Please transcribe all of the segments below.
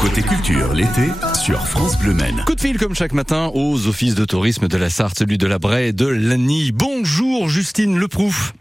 Côté culture, l'été, sur France Bleu Maine. Coup de fil comme chaque matin aux offices de tourisme de la Sarthe, celui de la Braie et de l'Annie. Bonjour Justine Leprouf.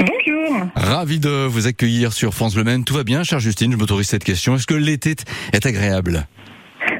Bonjour. Ravi de vous accueillir sur France Bleu Maine. Tout va bien, chère Justine Je m'autorise cette question. Est-ce que l'été est agréable?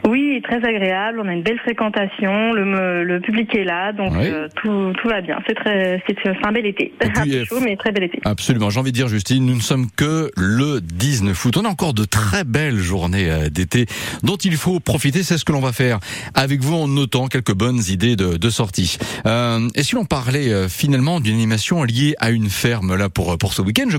Oui, très agréable. On a une belle fréquentation. Le, le public est là, donc Oui. euh, tout, tout va bien. C'est très, c'est un bel été. Un peu chaud, mais très bel été. Absolument. J'ai envie de dire, Justine, nous ne sommes que le 19 août. On a encore de très belles journées euh, d'été dont il faut profiter. C'est ce que l'on va faire avec vous en notant quelques bonnes idées de, de sortie. Euh, et si l'on parlait euh, finalement d'une animation liée à une ferme là pour pour ce week-end, je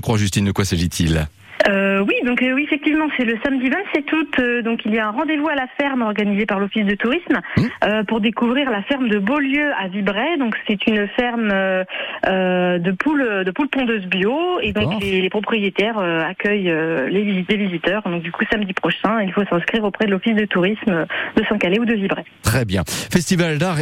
crois, Justine, de quoi s'agit-il? Euh, oui, donc euh, oui, effectivement, c'est le samedi 27 août. euh, donc il y a un rendez-vous à la ferme organisé par l'Office de tourisme Mmh. euh, pour découvrir la ferme de Beaulieu à Vibray. Donc c'est une ferme de poules de poules pondeuses bio et donc les, les propriétaires accueillent les, les visiteurs. Donc du coup samedi prochain, il faut s'inscrire auprès de l'Office de tourisme de Saint-Calais ou de Vibray. Très bien. Festival d'art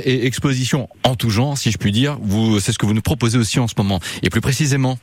et exposition en tout genre, si je puis dire. Vous, c'est ce que vous nous proposez aussi en ce moment. Et plus précisément.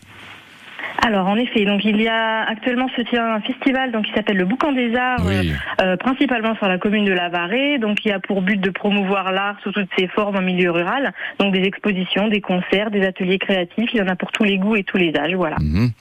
Alors en effet, donc il y a actuellement se tient un festival donc qui s'appelle le Boucan des Arts, Oui. euh, euh, principalement sur la commune de La Varée. Donc il y a pour but de promouvoir l'art sous toutes ses formes en milieu rural. Donc des expositions, des concerts, des ateliers créatifs. Il y en a pour tous les goûts et tous les âges. Voilà. Mhm.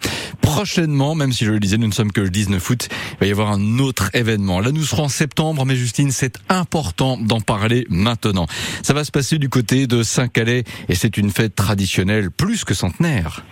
Prochainement, même si je le disais, nous ne sommes que le 19 août, il va y avoir un autre événement. Là, nous serons en septembre, mais Justine, c'est important d'en parler maintenant. Ça va se passer du côté de Saint-Calais et c'est une fête traditionnelle plus que centenaire.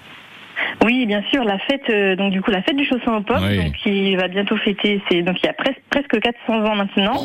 Oui, bien sûr, la fête, euh, donc du coup la fête du chausson pommes, Oui. donc qui va bientôt fêter, c'est donc il y a presque presque 400 ans maintenant,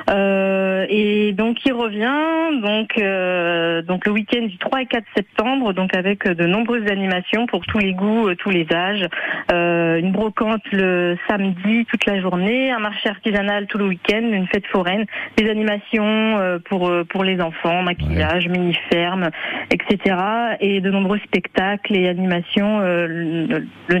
Euh, et donc il revient donc euh, donc le week-end du 3 et 4 septembre, donc avec de nombreuses animations pour tous les goûts, tous les âges, Euh, une brocante le samedi toute la journée, un marché artisanal tout le week-end, une fête foraine, des animations euh, pour pour les enfants, maquillage, mini ferme, etc. Et de nombreux spectacles et animations. Le,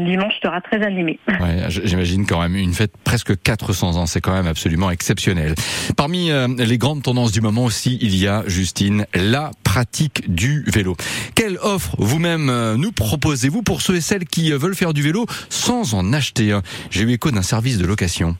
dimanche sera très animé. Ouais, j'imagine quand même une fête presque 400 ans, c'est quand même absolument exceptionnel. Parmi euh, les grandes tendances du moment aussi, il y a, Justine, la pratique du vélo. Quelle offre vous-même euh, nous proposez-vous pour ceux et celles qui euh, veulent faire du vélo sans en acheter un? J'ai eu écho d'un service de location.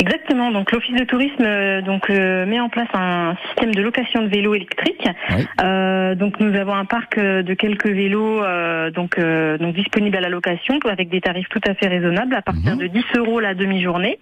Exactement. Donc l'office de tourisme euh, donc euh, met en place un système de location de vélos électriques. Oui. Euh, donc nous avons un parc euh, de quelques vélos euh, donc euh, donc disponibles à la location avec des tarifs tout à fait raisonnables à partir Mhm. de 10 euros la demi-journée.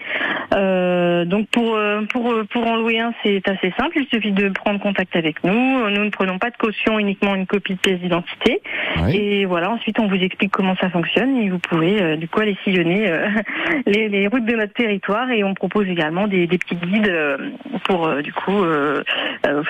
Euh, donc pour pour pour en louer un c'est assez simple. Il suffit de prendre contact avec nous. Nous ne prenons pas de caution, uniquement une copie de pièce d'identité. Oui. Et voilà, ensuite on vous explique comment ça fonctionne et vous pouvez euh, du coup aller sillonner euh, les, les routes de notre territoire et on propose également des, des petits guides euh, pour euh, du coup euh,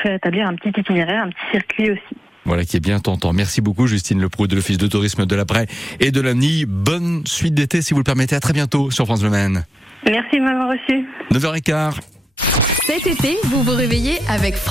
faire établir un petit itinéraire, un petit circuit aussi. Voilà qui est bien tentant. Merci beaucoup Justine Leproux de l'Office de tourisme de la Braie et de l'ANI. Bonne suite d'été si vous le permettez. À très bientôt sur France Le Maine. Merci de m'avoir reçu. 9h15. Cet été, vous vous réveillez avec France